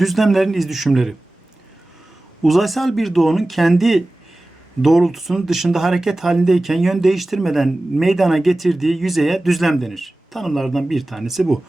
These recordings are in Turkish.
Düzlemlerin iz düşümleri. Uzaysal bir doğunun kendi doğrultusunun dışında hareket halindeyken yön değiştirmeden meydana getirdiği yüzeye düzlem denir. Tanımlardan bir tanesi bu.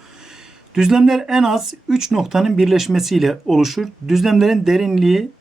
Düzlemler en az 3 noktanın birleşmesiyle oluşur. Düzlemlerin derinliği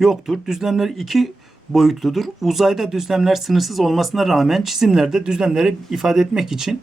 yoktur. Düzlemler iki boyutludur. Uzayda düzlemler sınırsız olmasına rağmen çizimlerde düzlemleri ifade etmek için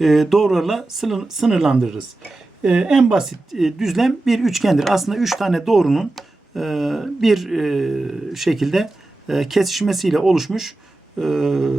e, doğrularla sınır- sınırlandırırız. E, en basit e, düzlem bir üçgendir. Aslında üç tane doğrunun e, bir e, şekilde kesişmesiyle oluşmuş,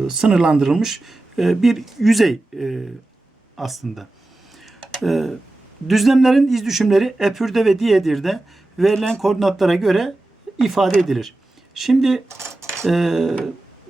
sınırlandırılmış bir yüzey aslında. Düzlemlerin iz düşümleri epürde ve diyedirde verilen koordinatlara göre ifade edilir. Şimdi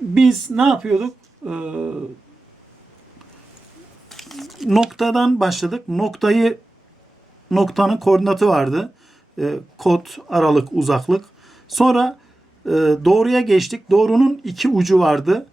biz ne yapıyorduk? Noktadan başladık. Noktayı noktanın koordinatı vardı. E, kod, aralık, uzaklık. Sonra e, doğruya geçtik. Doğrunun iki ucu vardı.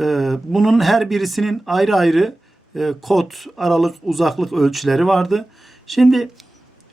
E, bunun her birisinin ayrı ayrı e, kod, aralık, uzaklık ölçüleri vardı. Şimdi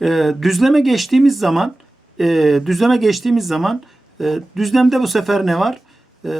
e, düzleme geçtiğimiz zaman e, düzleme geçtiğimiz zaman e, düzlemde bu sefer ne var? E,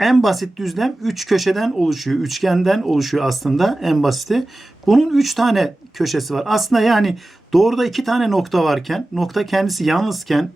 en basit düzlem üç köşeden oluşuyor. Üçgenden oluşuyor aslında en basiti. Bunun üç tane köşesi var. Aslında yani doğruda iki tane nokta varken, nokta kendisi yalnızken,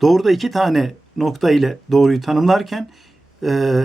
doğruda iki tane nokta ile doğruyu tanımlarken e,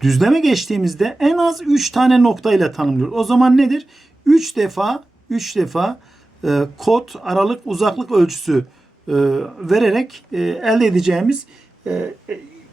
düzleme geçtiğimizde en az üç tane nokta ile tanımlıyor. O zaman nedir? Üç defa, üç defa e, kod, aralık, uzaklık ölçüsü e, vererek e, elde edeceğimiz e,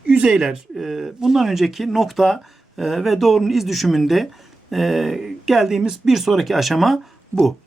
yüzeyler. E, bundan önceki nokta e, ve doğrunun iz düşümünde e, geldiğimiz bir sonraki aşama bu.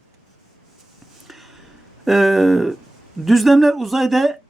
E, düzlemler uzayda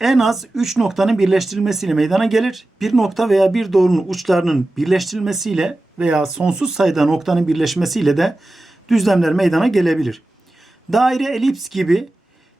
en az 3 noktanın birleştirilmesiyle meydana gelir. Bir nokta veya bir doğrunun uçlarının birleştirilmesiyle veya sonsuz sayıda noktanın birleşmesiyle de düzlemler meydana gelebilir. Daire, elips gibi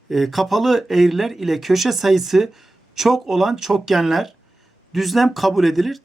e, kapalı eğriler ile köşe sayısı çok olan çokgenler düzlem kabul edilir.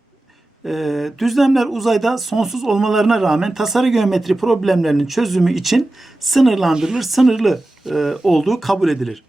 E, düzlemler uzayda sonsuz olmalarına rağmen tasarı geometri problemlerinin çözümü için sınırlandırılır, sınırlı e, olduğu kabul edilir.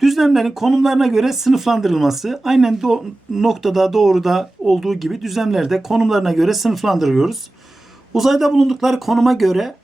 Düzlemlerin konumlarına göre sınıflandırılması aynen do- noktada doğruda olduğu gibi düzlemlerde konumlarına göre sınıflandırıyoruz. Uzayda bulundukları konuma göre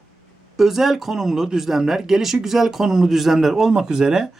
özel konumlu düzlemler, gelişi güzel konumlu düzlemler olmak üzere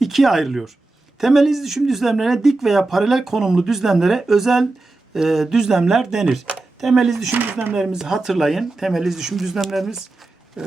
ikiye ayrılıyor. Temel iz düşüm düzlemlerine dik veya paralel konumlu düzlemlere özel e, düzlemler denir. Temel iz düşüm düzlemlerimizi hatırlayın. Temel iz düşüm düzlemlerimiz e,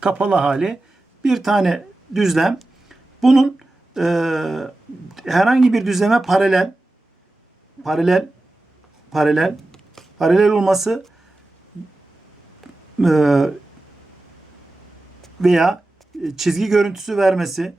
kapalı hali. Bir tane düzlem. Bunun e, herhangi bir düzleme paralel paralel paralel paralel olması e, veya çizgi görüntüsü vermesi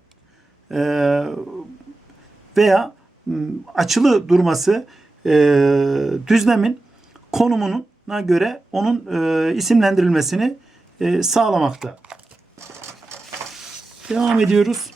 e, veya m, açılı durması düzlemin konumuna göre onun e, isimlendirilmesini sağlamakta. Devam ediyoruz.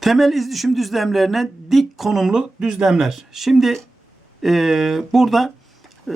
Temel iz düşüm düzlemlerine dik konumlu düzlemler. Şimdi e, burada e,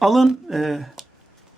alın e,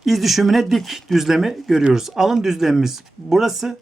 iz düşümüne dik düzlemi görüyoruz. Alın düzlemimiz burası.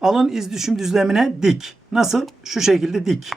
Alın iz düşüm düzlemine dik. Nasıl? Şu şekilde dik.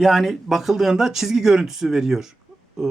Yani bakıldığında çizgi görüntüsü veriyor. e,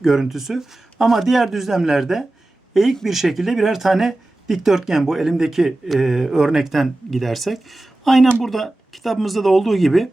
görüntüsü. Ama diğer düzlemlerde eğik bir şekilde birer tane dikdörtgen bu elimdeki e, örnekten gidersek. Aynen burada kitabımızda da olduğu gibi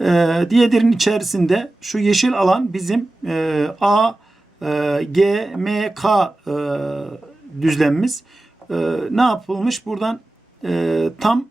e, diyedirin içerisinde şu yeşil alan bizim e, A, e, G, M, K e, düzlemimiz. E, ne yapılmış? Buradan e, tam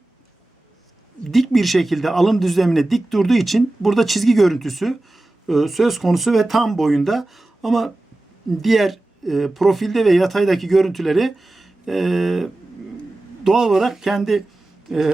dik bir şekilde alım düzlemine dik durduğu için burada çizgi görüntüsü e, söz konusu ve tam boyunda ama diğer e, profilde ve yataydaki görüntüleri e, doğal olarak kendi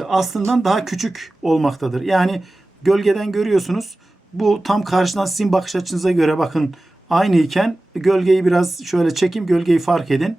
aslından daha küçük olmaktadır. Yani gölgeden görüyorsunuz bu tam karşıdan sizin bakış açınıza göre bakın aynı iken gölgeyi biraz şöyle çekim gölgeyi fark edin.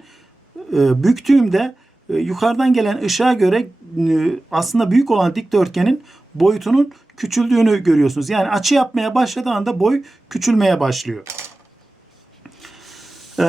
Büktüğümde yukarıdan gelen ışığa göre e, aslında büyük olan dikdörtgenin boyutunun küçüldüğünü görüyorsunuz. Yani açı yapmaya başladığı anda boy küçülmeye başlıyor. E,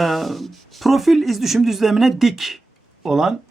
profil iz düşüm düzlemine dik olan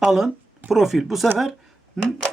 alın profil. Bu sefer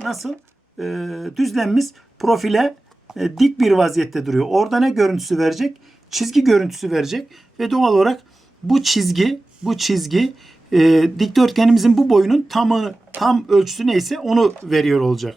nasıl? Ee, düzlemimiz profile e, dik bir vaziyette duruyor. Orada ne görüntüsü verecek? Çizgi görüntüsü verecek ve doğal olarak bu çizgi bu çizgi e, dikdörtgenimizin bu boyunun tamı tam ölçüsü neyse onu veriyor olacak.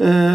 Ee,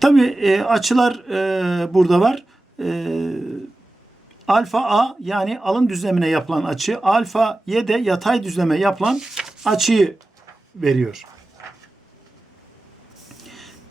tabii e, açılar e, burada var. E, alfa A yani alın düzlemine yapılan açı, alfa Y de yatay düzleme yapılan açıyı veriyor.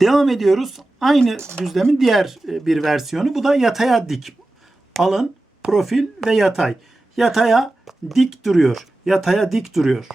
Devam ediyoruz. Aynı düzlemin diğer e, bir versiyonu. Bu da yataya dik. Alın, profil ve yatay. Yataya dik duruyor. Yataya dik duruyor.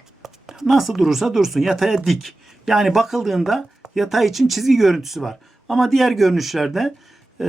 Nasıl durursa dursun. Yataya dik. Yani bakıldığında yatay için çizgi görüntüsü var. Ama diğer görünüşlerde e,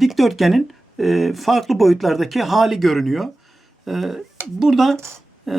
dikdörtgenin e, farklı boyutlardaki hali görünüyor. E, burada e,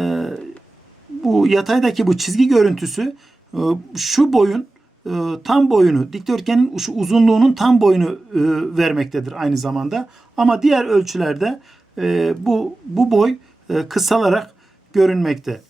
bu yataydaki bu çizgi görüntüsü e, şu boyun e, tam boyunu, dikdörtgenin şu uzunluğunun tam boyunu e, vermektedir aynı zamanda. Ama diğer ölçülerde e, bu bu boy e, kısalarak görünmekte.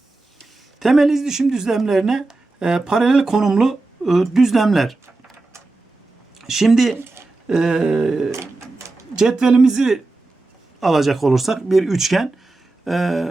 Temel izdüşüm düzlemlerine e, paralel konumlu e, düzlemler. Şimdi e, cetvelimizi alacak olursak bir üçgen e,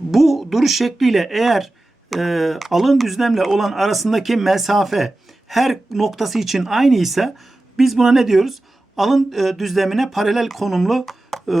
bu duruş şekliyle eğer e, alın düzlemle olan arasındaki mesafe her noktası için aynı ise biz buna ne diyoruz? Alın e, düzlemine paralel konumlu e,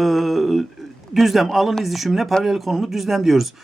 düzlem, alın izdüşümüne paralel konumlu düzlem diyoruz.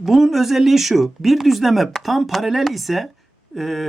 Bunun özelliği şu. Bir düzleme tam paralel ise e,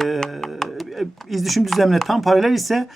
izdüşüm düzlemine tam paralel ise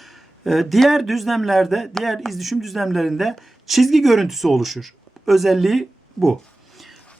e, diğer düzlemlerde, diğer izdüşüm düzlemlerinde çizgi görüntüsü oluşur. Özelliği bu.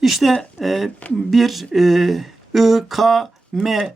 İşte e, bir e, IKM e,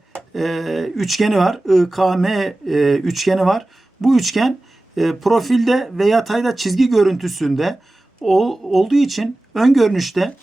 üçgeni var. IKM e, üçgeni var. Bu üçgen e, profilde ve yatayda çizgi görüntüsünde ol- olduğu için ön görünüşte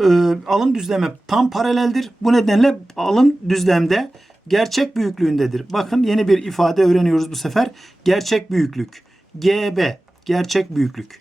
e, alın düzleme tam paraleldir. Bu nedenle alın düzlemde gerçek büyüklüğündedir. Bakın yeni bir ifade öğreniyoruz bu sefer. Gerçek büyüklük. GB. Gerçek büyüklük.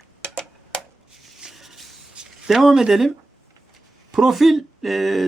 Devam edelim. Profil e,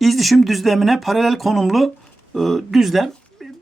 izdüşüm düzlemine paralel konumlu e, düzlem.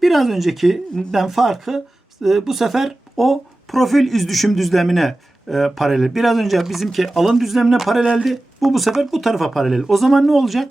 Biraz öncekinden farkı e, bu sefer o profil izdüşüm düzlemine e, paralel. Biraz önce bizimki alın düzlemine paraleldi. Bu bu sefer bu tarafa paralel. O zaman ne olacak?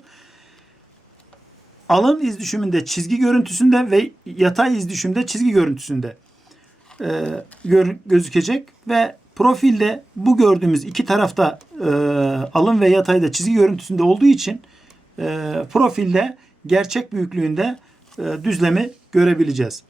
Alın izdüşümünde çizgi görüntüsünde ve yatay izdüşümde çizgi görüntüsünde e, gör- gözükecek ve profilde bu gördüğümüz iki tarafta e, alın ve yatayda çizgi görüntüsünde olduğu için e, profilde gerçek büyüklüğünde e, düzlemi görebileceğiz.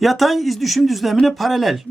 Yatay izdüşüm düzlemine paralel.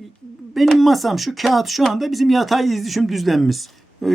Benim masam şu kağıt şu anda bizim yatay izdüşüm düzlemimiz. E,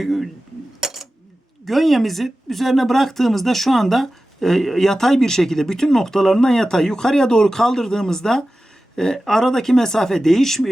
Gönyemizi üzerine bıraktığımızda şu anda e, yatay bir şekilde bütün noktalarından yatay yukarıya doğru kaldırdığımızda e, aradaki mesafe değiş e,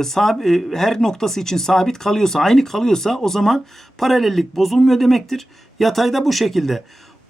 sab- her noktası için sabit kalıyorsa aynı kalıyorsa o zaman paralellik bozulmuyor demektir. Yatayda bu şekilde.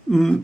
Hmm,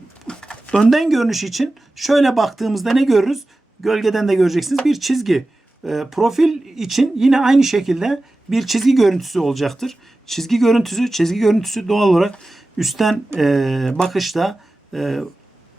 Önden görünüş için şöyle baktığımızda ne görürüz? Gölgeden de göreceksiniz bir çizgi. E, profil için yine aynı şekilde bir çizgi görüntüsü olacaktır. Çizgi görüntüsü, çizgi görüntüsü doğal olarak üstten e, bakışta e,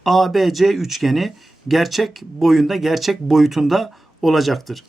ABC üçgeni gerçek boyunda, gerçek boyutunda olacaktır.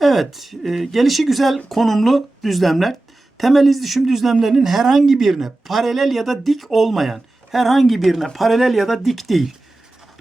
Evet, gelişi güzel konumlu düzlemler. Temel izdüşüm düzlemlerinin herhangi birine paralel ya da dik olmayan, herhangi birine paralel ya da dik değil.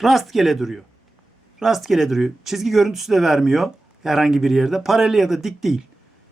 Rastgele duruyor. Rastgele duruyor. Çizgi görüntüsü de vermiyor herhangi bir yerde. Paralel ya da dik değil.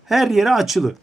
Her yere açılı.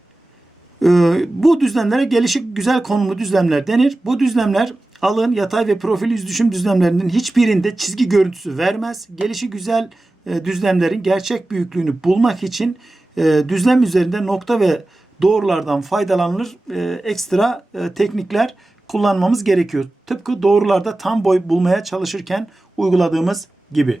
Ee, bu düzlemlere gelişik güzel konumlu düzlemler denir. Bu düzlemler alın, yatay ve profil izdüşüm düzlemlerinin hiçbirinde çizgi görüntüsü vermez. Gelişi güzel e, düzlemlerin gerçek büyüklüğünü bulmak için e, düzlem üzerinde nokta ve doğrulardan faydalanılır. E, ekstra e, teknikler kullanmamız gerekiyor. Tıpkı doğrularda tam boy bulmaya çalışırken uyguladığımız gibi.